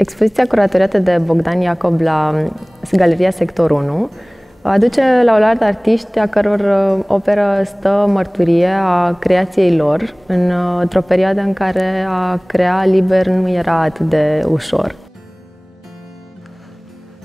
Expoziția curatoriată de Bogdan Iacob la Galeria Sector 1 aduce la oaltă artiști a căror uh, operă stă mărturie a creației lor uh, într-o perioadă în care a crea liber nu era atât de ușor.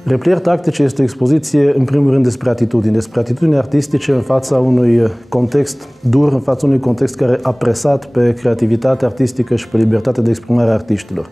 Replier tactice este o expoziție, în primul rând, despre atitudini, despre atitudini artistice în fața unui context dur, în fața unui context care a presat pe creativitatea artistică și pe libertatea de exprimare a artiștilor.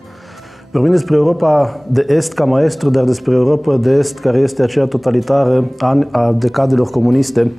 Vorbim despre Europa de Est ca maestru, dar despre Europa de Est care este aceea totalitară a decadelor comuniste,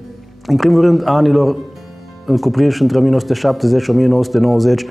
în primul rând a anilor cuprinși între 1970 și 1990,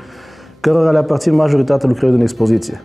cărora le aparțin majoritatea lucrării din expoziție.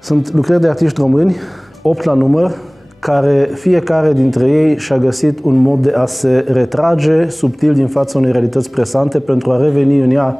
Sunt lucrări de artiști români, 8 la număr, care fiecare dintre ei și-a găsit un mod de a se retrage subtil din fața unei realități presante pentru a reveni în ea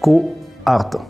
cu artă.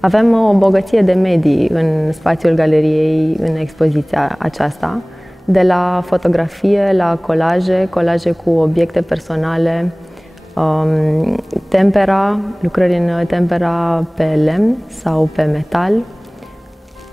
Avem o bogăție de medii în spațiul galeriei, în expoziția aceasta, de la fotografie la colaje, colaje cu obiecte personale, um, tempera, lucrări în tempera pe lemn sau pe metal,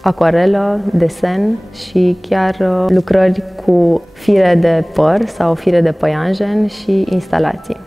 acuarelă, desen și chiar uh, lucrări cu fire de păr sau fire de păianjen și instalații.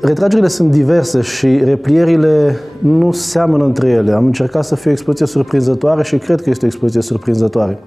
Retragerile sunt diverse și replierile nu seamănă între ele. Am încercat să fie o expoziție surprinzătoare și cred că este o expoziție surprinzătoare.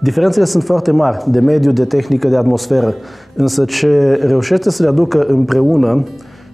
Diferențele sunt foarte mari, de mediu, de tehnică, de atmosferă, însă ce reușește să le aducă împreună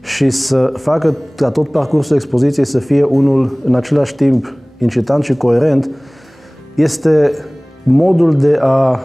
și să facă ca tot parcursul expoziției să fie unul în același timp incitant și coerent, este modul de a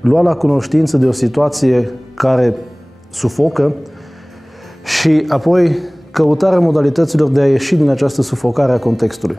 lua la cunoștință de o situație care sufocă, și apoi căutarea modalităților de a ieși din această sufocare a contextului.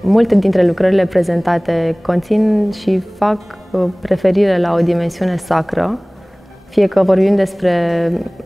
Multe dintre lucrările prezentate conțin și fac uh, preferire la o dimensiune sacră, fie că vorbim despre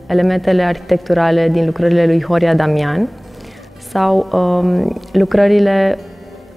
elementele arhitecturale din lucrările lui Horia Damian sau um, lucrările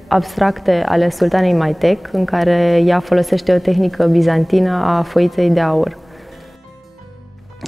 abstracte ale sultanei Maitek, în care ea folosește o tehnică bizantină a foiței de aur.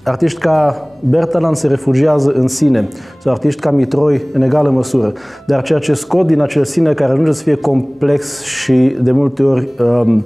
Artiști ca Bertalan se refugiază în sine, sau artiști ca Mitroi în egală măsură. Dar ceea ce scot din acel sine, care ajunge să fie complex și de multe ori um,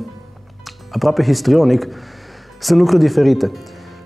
aproape histrionic, sunt lucruri diferite.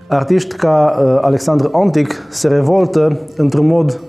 Artiști ca uh, Alexandru Antic se revoltă într-un mod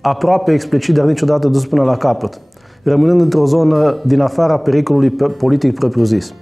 aproape explicit, dar niciodată dus până la capăt, rămânând într-o zonă din afara pericolului politic propriu-zis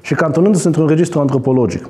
și cantonându-se într-un registru antropologic.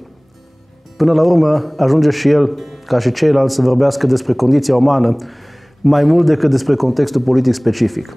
Până la urmă, ajunge și el, ca și ceilalți, să vorbească despre condiția umană mai mult decât despre contextul politic specific.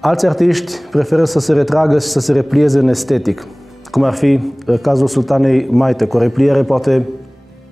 Alți artiști preferă să se retragă și să se replieze în estetic, cum ar fi uh, cazul sultanei Maite, cu o repliere poate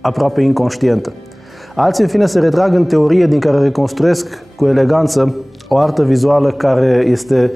aproape inconștientă. Alții, în fine, se retrag în teorie din care reconstruiesc cu eleganță o artă vizuală care este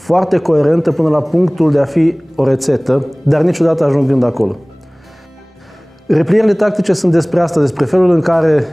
foarte coerentă până la punctul de a fi o rețetă, dar niciodată ajungând acolo. Replierile tactice sunt despre asta, despre felul în care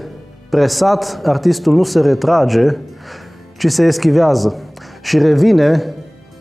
presat artistul nu se retrage, ci se eschivează și revine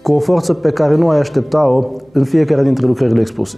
cu o forță pe care nu ai aștepta-o în fiecare dintre lucrările expuse.